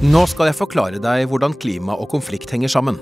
Nå skal jeg forklare deg hvordan klima og konflikt henger sammen.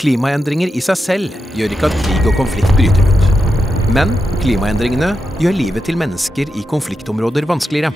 Klimaendringer i seg selv gjør ikke at krig og konflikt bryter ut. Men klimaendringene gjør livet til mennesker i konfliktområder vanskeligere.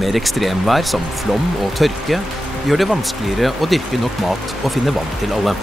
Mer ekstremvær som flom og tørke gjør det vanskeligere å dyrke nok mat og finne vann til alle.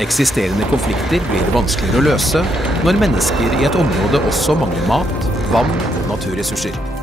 Eksisterende konflikter blir vanskeligere å løse når mennesker i et område også mangler mat, vann og naturressurser.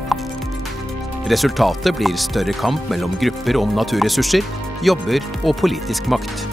Resultatet blir større kamp mellom grupper om naturressurser, jobber og politisk makt.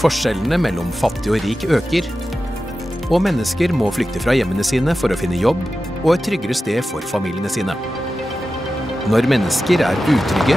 Forskjellene mellom fattig og rik øker, og mennesker må flykte fra hjemmene sine for å finne jobb og et tryggere sted for familiene sine. Når mennesker er utrygge,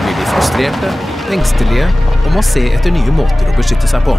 blir de frustrerte, engstelige og må se etter nye måter å beskytte seg på.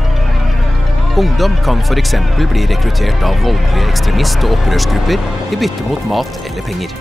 Ungdom kan f.eks. bli rekruttert av voldelige ekstremist- og opprørsgrupper i bytte mot mat eller penger.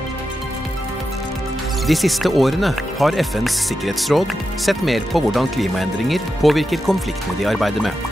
De siste årene har FNs sikkerhetsråd sett mer på hvordan klimaendringer påvirker konfliktene de arbeider med.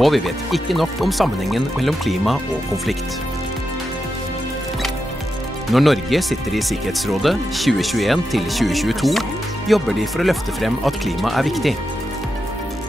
Og vi vet ikke nok om sammenhengen mellom klima og konflikt. Når Norge sitter i Sikkerhetsrådet 2021 til 2022, jobber de for å løfte frem at klima er viktig.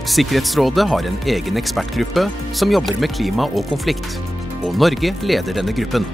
Sikkerhetsrådet har en egen ekspertgruppe som jobber med klima og konflikt, og Norge leder denne gruppen.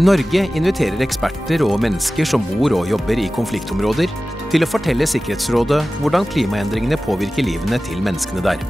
Norge inviterer eksperter og mennesker som bor og jobber i konfliktområder, til å fortelle Sikkerhetsrådet hvordan klimaendringene påvirker livene til menneskene der.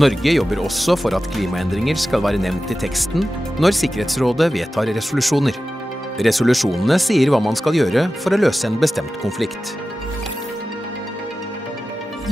Norge jobber også for at klimaendringer skal være nevnt i teksten når Sikkerhetsrådet vedtar resolusjoner. Resolusjonene sier hva man skal gjøre for å løse en bestemt konflikt.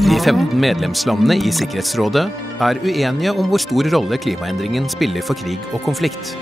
De 15 medlemslandene i Sikkerhetsrådet er uenige om hvor stor rolle klimaendringen spiller for krig og konflikt.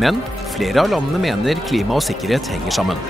Men flere av landene mener klima og sikkerhet henger sammen.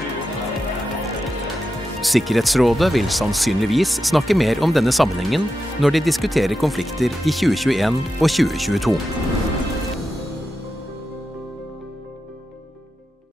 Sikkerhetsrådet vil sannsynligvis snakke mer om denne sammenhengen når de diskuterer konflikter i 2021 og 2022.